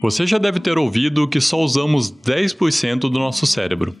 Você já deve ter ouvido que só usamos 10% do nosso cérebro,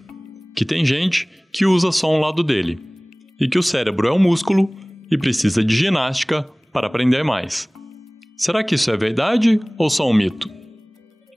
que tem gente que usa só um lado dele, e que o cérebro é um músculo e precisa de ginástica para aprender mais. Será que isso é verdade ou só um mito?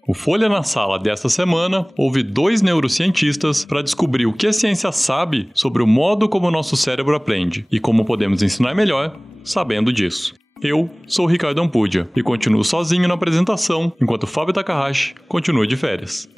O Folha na Sala desta semana houve dois neurocientistas para descobrir o que a ciência sabe sobre o modo como o nosso cérebro aprende e como podemos ensinar melhor sabendo disso. Eu sou Ricardo Ampudia e continuo sozinho na apresentação, enquanto Fábio Takahashi continua de férias.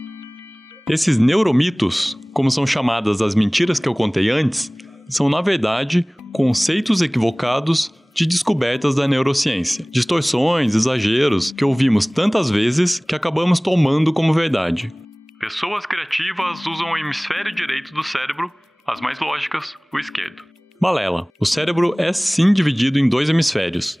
Esses neuromitos, como são chamadas as mentiras que eu contei antes, são na verdade conceitos equivocados de descobertas da neurociência, distorções, exageros que ouvimos tantas vezes que acabamos tomando como verdade. Pessoas criativas usam o hemisfério direito do cérebro as mais lógicas, o esquerdo. Balela. O cérebro é sim dividido em dois hemisférios,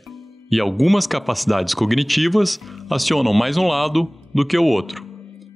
e algumas capacidades cognitivas acionam mais um lado do que o outro.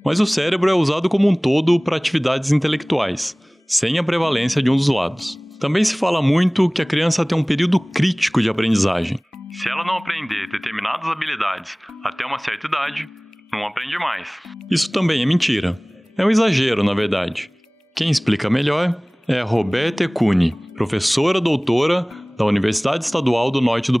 Mas o cérebro é usado como um todo para atividades intelectuais, sem a prevalência de um dos lados. Também se fala muito que a criança tem um período crítico de aprendizagem. Se ela não aprender determinadas habilidades até uma certa idade, não aprende mais. Isso também é mentira. É um exagero, na verdade. Quem explica melhor é Roberta Cune, professora doutora da Universidade Estadual do Norte do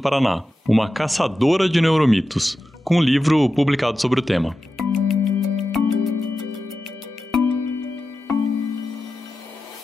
Paraná, uma caçadora de neuromitos, com um livro publicado sobre o tema.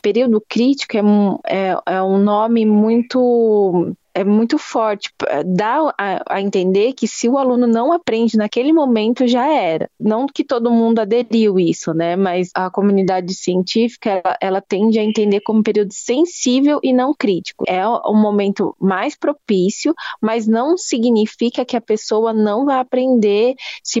Período crítico é um, é, é um nome muito é muito forte, dá a, a, entender que se o aluno não aprende naquele momento já era. Não que todo mundo aderiu isso, né? Mas a comunidade científica ela, ela tende a entender como um período sensível e não crítico. É um momento mais propício, mas não significa que a pessoa não vai aprender se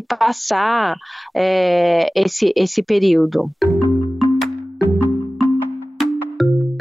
passar é, esse, esse período.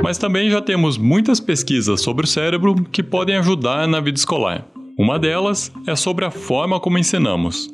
Mas também já temos muitas pesquisas sobre o cérebro que podem ajudar na vida escolar. Uma delas é sobre a forma como ensinamos.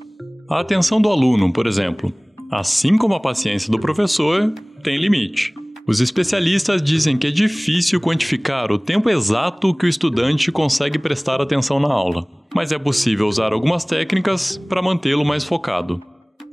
A atenção do aluno, por exemplo, assim como a paciência do professor, tem limite. Os especialistas dizem que é difícil quantificar o tempo exato que o estudante consegue prestar atenção na aula, mas é possível usar algumas técnicas para mantê-lo mais focado.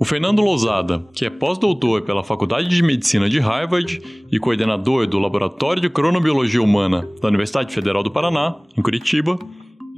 O Fernando Lousada, que é pós-doutor pela Faculdade de Medicina de Harvard e coordenador do Laboratório de Cronobiologia Humana da Universidade Federal do Paraná, em Curitiba,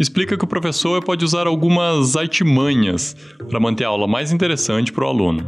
explica que o professor pode usar algumas artimanhas para manter a aula mais interessante para o aluno.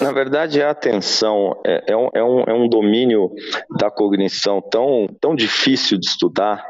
Na verdade, a atenção é, é, um, é, um, é um domínio da cognição tão, tão difícil de estudar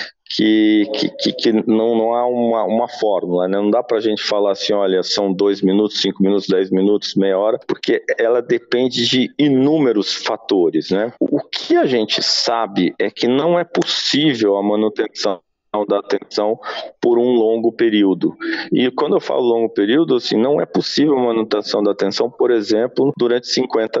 que, que, que, não, não há uma, uma fórmula, né? não dá para a gente falar assim, olha, são dois minutos, cinco minutos, dez minutos, meia hora, porque ela depende de inúmeros fatores. Né? O que a gente sabe é que não é possível a manutenção da atenção por um longo período. E quando eu falo longo período, assim, não é possível manutenção da atenção, por exemplo, durante 50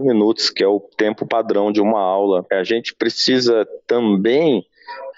minutos, que é o tempo padrão de uma aula. A gente precisa também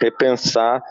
repensar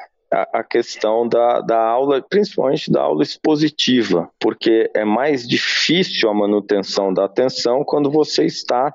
a, questão da, da aula, principalmente da aula expositiva, porque é mais difícil a manutenção da atenção quando você está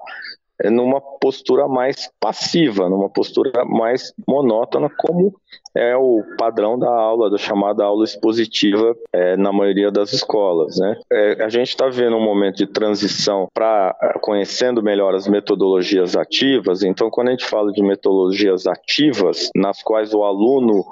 numa postura mais passiva, numa postura mais monótona, como é o padrão da aula, da chamada aula expositiva é, na maioria das escolas. Né? É, a gente está vendo um momento de transição para é, conhecendo melhor as metodologias ativas. Então, quando a gente fala de metodologias ativas, nas quais o aluno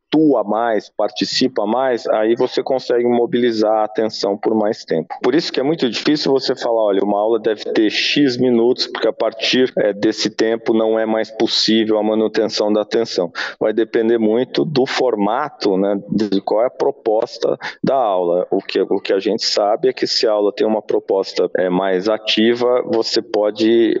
atua mais, participa mais, aí você consegue mobilizar a atenção por mais tempo. Por isso que é muito difícil você falar, olha, uma aula deve ter X minutos, porque a partir é, desse tempo não é mais possível a manutenção da atenção. Vai depender muito do formato, né, de qual é a proposta da aula. O que, o que a gente sabe é que se a aula tem uma proposta é, mais ativa, você pode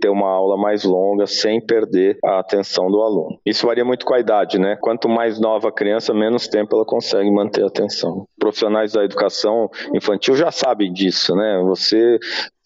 ter uma aula mais longa sem perder a atenção do aluno. Isso varia muito com a idade, né? Quanto mais nova a criança, menos tempo ela consegue manter a atenção. profissionais da educação infantil já sabem disso, né? Você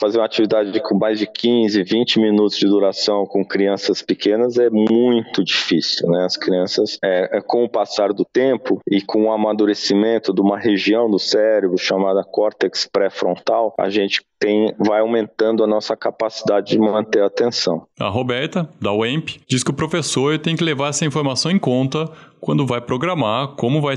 fazer uma atividade com mais de 15, 20 minutos de duração com crianças pequenas é muito difícil, né? As crianças, é, é, com o passar do tempo e com o amadurecimento de uma região do cérebro chamada córtex pré-frontal, a gente tem, vai aumentando a nossa capacidade de manter a atenção. A Roberta, da UEMP, diz que o professor tem que levar essa informação em conta quando vai programar como vai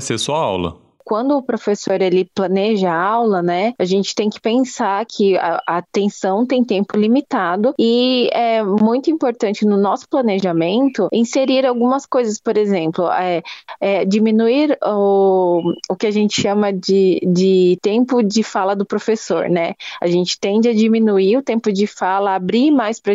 ser sua aula quando o professor ele planeja a aula, né, a gente tem que pensar que a, atenção tem tempo limitado e é muito importante no nosso planejamento inserir algumas coisas, por exemplo, é, é, diminuir o, o que a gente chama de, de tempo de fala do professor, né? A gente tende a diminuir o tempo de fala, abrir mais para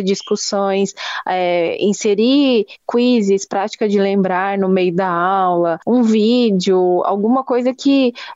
discussões, é, inserir quizzes, prática de lembrar no meio da aula, um vídeo, alguma coisa que,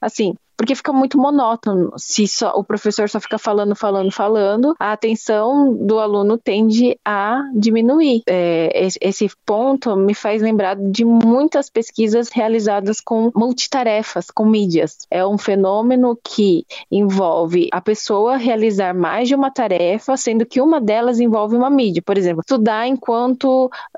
assim, porque fica muito monótono. Se só, o professor só fica falando, falando, falando, a atenção do aluno tende a diminuir. É, esse ponto me faz lembrar de muitas pesquisas realizadas com multitarefas, com mídias. É um fenômeno que envolve a pessoa realizar mais de uma tarefa, sendo que uma delas envolve uma mídia. Por exemplo, estudar enquanto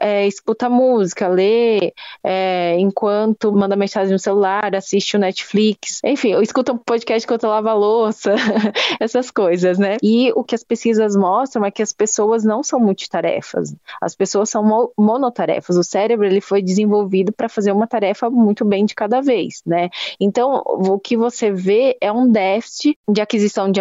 é, escuta música, lê, é, enquanto manda mensagem no celular, assiste o Netflix. Enfim, escuta um podcast enquanto lava louça, essas coisas, né? E o que as pesquisas mostram é que as pessoas não são multitarefas, as pessoas são mo monotarefas. O cérebro ele foi desenvolvido para fazer uma tarefa muito bem de cada vez, né? Então, o que você vê é um déficit de aquisição de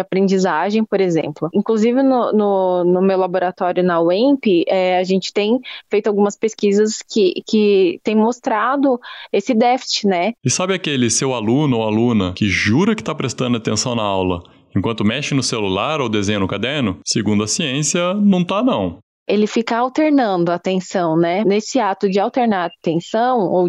aprendizagem, por exemplo. Inclusive, no, no, no meu laboratório na UEMP, é, a gente tem feito algumas pesquisas que, que tem mostrado esse déficit, né? E sabe aquele seu aluno ou aluna que jura que está prestando atenção na aula, enquanto mexe no celular ou desenha no caderno? Segundo a ciência, não tá não ele fica alternando a atenção, né? Nesse ato de alternar a atenção ou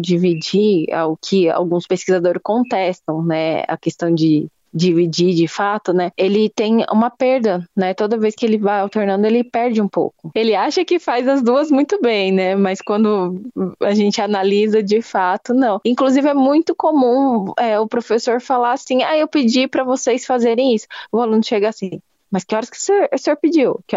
dividir, o que alguns pesquisadores contestam, né? A questão de dividir de fato, né? Ele tem uma perda, né? Toda vez que ele vai alternando, ele perde um pouco. Ele acha que faz as duas muito bem, né? Mas quando a gente analisa de fato, não. Inclusive é muito comum é, o professor falar assim: "Ah, eu pedi para vocês fazerem isso". O aluno chega assim: mas que horas que o senhor, o senhor, pediu? Que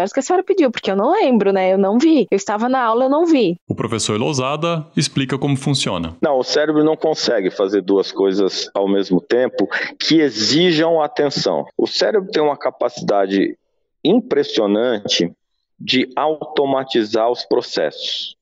horas que a senhora pediu? Porque eu não lembro, né? Eu não vi. Eu estava na aula, eu não vi. O professor Lousada explica como funciona. Não, o cérebro não consegue fazer duas coisas ao mesmo tempo que exijam atenção. O cérebro tem uma capacidade impressionante de automatizar os processos.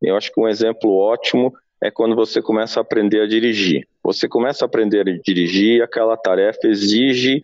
Eu acho que um exemplo ótimo é quando você começa a aprender a dirigir. Você começa a aprender a dirigir, aquela tarefa exige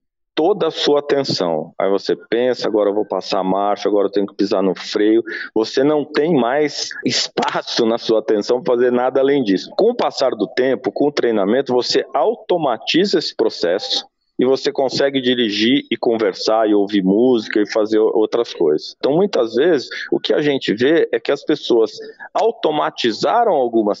toda a sua atenção. Aí você pensa, agora eu vou passar a marcha, agora eu tenho que pisar no freio. Você não tem mais espaço na sua atenção para fazer nada além disso. Com o passar do tempo, com o treinamento, você automatiza esse processo e você consegue dirigir e conversar e ouvir música e fazer outras coisas. Então, muitas vezes, o que a gente vê é que as pessoas automatizaram algumas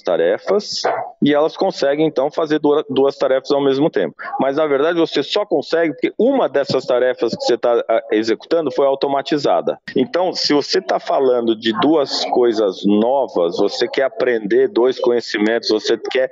tarefas e elas conseguem, então, fazer duas tarefas ao mesmo tempo. Mas, na verdade, você só consegue porque uma dessas tarefas que você está executando foi automatizada. Então, se você está falando de duas coisas novas, você quer aprender dois conhecimentos, você quer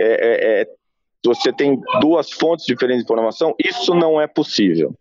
é, é, é, você tem duas fontes diferentes de informação, isso não é possível.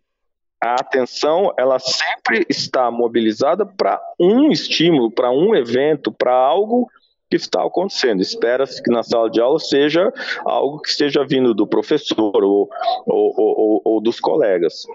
A atenção, ela sempre está mobilizada para um estímulo, para um evento, para algo que está acontecendo. Espera-se que na sala de aula seja algo que esteja vindo do professor ou, ou, ou, ou dos colegas.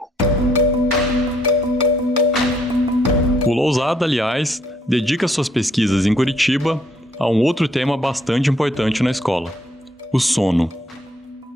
O Lousada, aliás, dedica suas pesquisas em Curitiba a um outro tema bastante importante na escola: o sono.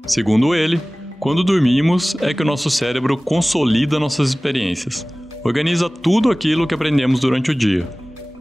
Segundo ele, quando dormimos é que o nosso cérebro consolida nossas experiências, organiza tudo aquilo que aprendemos durante o dia.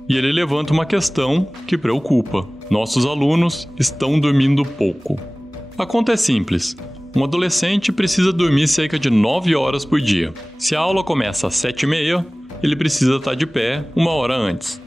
E ele levanta uma questão que preocupa: nossos alunos estão dormindo pouco. A conta é simples. Um adolescente precisa dormir cerca de 9 horas por dia. Se a aula começa às 7h30, ele precisa estar de pé uma hora antes.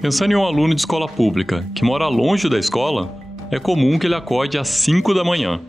Pensando em um aluno de escola pública que mora longe da escola, é comum que ele acorde às 5 da manhã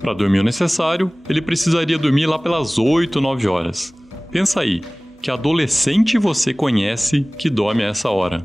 para dormir o necessário, ele precisaria dormir lá pelas 8, 9 horas. Pensa aí, que adolescente você conhece que dorme a essa hora?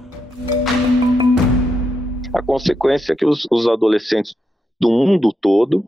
A consequência é que os, os adolescentes do mundo todo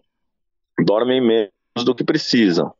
dormem menos do que precisam.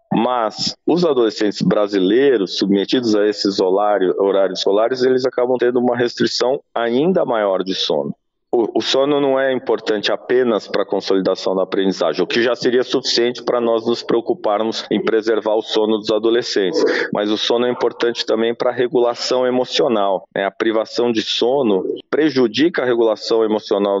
Mas os adolescentes brasileiros submetidos a esses horários, horários escolares, eles acabam tendo uma restrição ainda maior de sono o, sono não é importante apenas para a consolidação da aprendizagem, o que já seria suficiente para nós nos preocuparmos em preservar o sono dos adolescentes. Mas o sono é importante também para a regulação emocional. Né? A privação de sono prejudica a regulação emocional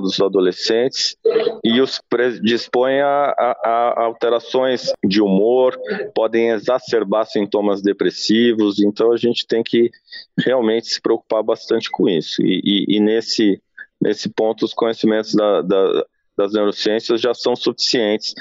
dos adolescentes e os predispõe a, a, a alterações de humor, podem exacerbar sintomas depressivos. Então a gente tem que realmente se preocupar bastante com isso. e, e, e nesse nesse ponto, os conhecimentos da, da, das neurociências já são suficientes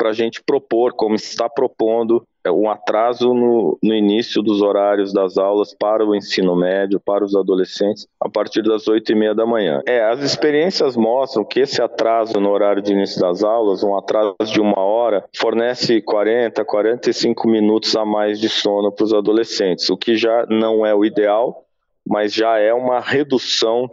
para a gente propor, como está propondo, é, um atraso no, no, início dos horários das aulas para o ensino médio, para os adolescentes, a partir das oito e meia da manhã. É, as experiências mostram que esse atraso no horário de início das aulas, um atraso de uma hora, fornece 40, 45 minutos a mais de sono para os adolescentes, o que já não é o ideal, mas já é uma redução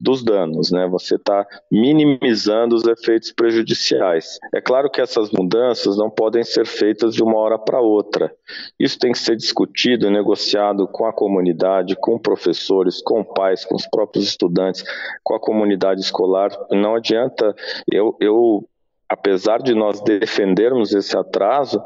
dos danos, né? Você está minimizando os efeitos prejudiciais. É claro que essas mudanças não podem ser feitas de uma hora para outra. Isso tem que ser discutido e negociado com a comunidade, com professores, com pais, com os próprios estudantes, com a comunidade escolar. Não adianta eu, eu apesar de nós defendermos esse atraso,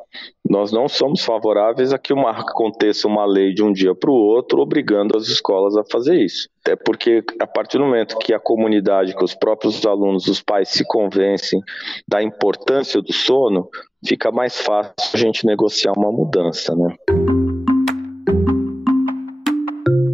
nós não somos favoráveis a que uma, aconteça uma lei de um dia para o outro obrigando as escolas a fazer isso. É porque a partir do momento que a comunidade, que os próprios alunos, os pais se convencem da importância do sono, fica mais fácil a gente negociar uma mudança, né?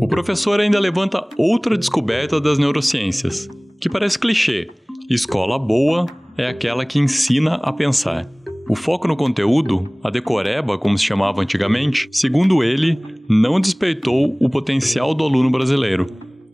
O professor ainda levanta outra descoberta das neurociências, que parece clichê. Escola boa é aquela que ensina a pensar. O foco no conteúdo, a decoreba, como se chamava antigamente, segundo ele, não despertou o potencial do aluno brasileiro.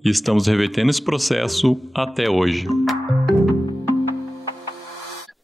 E estamos revertendo esse processo até hoje.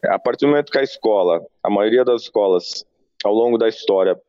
A partir do momento que a escola, a maioria das escolas, ao longo da história,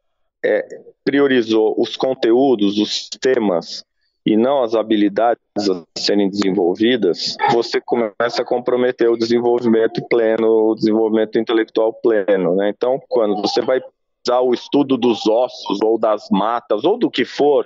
é, priorizou os conteúdos, os temas e não as habilidades a serem desenvolvidas, você começa a comprometer o desenvolvimento pleno, o desenvolvimento intelectual pleno. Né? Então, quando você vai usar o estudo dos ossos ou das matas ou do que for,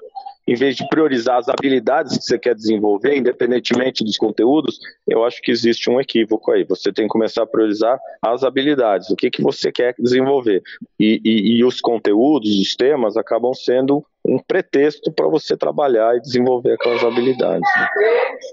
em vez de priorizar as habilidades que você quer desenvolver, independentemente dos conteúdos, eu acho que existe um equívoco aí. Você tem que começar a priorizar as habilidades, o que, que você quer desenvolver. E, e, e os conteúdos, os temas, acabam sendo um pretexto para você trabalhar e desenvolver aquelas habilidades. Né?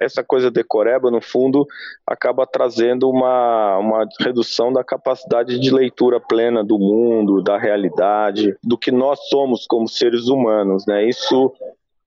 Essa coisa decoreba, no fundo, acaba trazendo uma, uma redução da capacidade de leitura plena do mundo, da realidade, do que nós somos como seres humanos. Né? Isso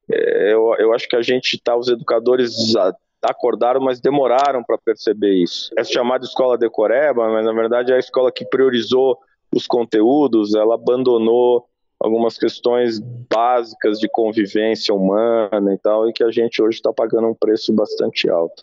eu, eu acho que a gente tá, os educadores acordaram, mas demoraram para perceber isso. É chamada escola decoreba, mas na verdade é a escola que priorizou os conteúdos, ela abandonou algumas questões básicas de convivência humana e tal, e que a gente hoje está pagando um preço bastante alto.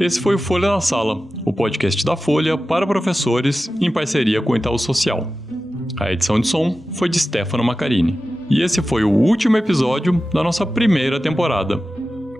Esse foi o Folha na Sala, o podcast da Folha para professores em parceria com o Itaú Social. A edição de som foi de Stefano Macarini. E esse foi o último episódio da nossa primeira temporada.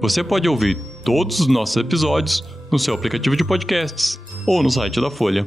Você pode ouvir todos os nossos episódios no seu aplicativo de podcasts ou no site da Folha.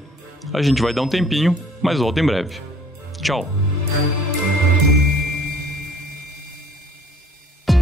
A gente vai dar um tempinho, mas volta em breve. Tchau!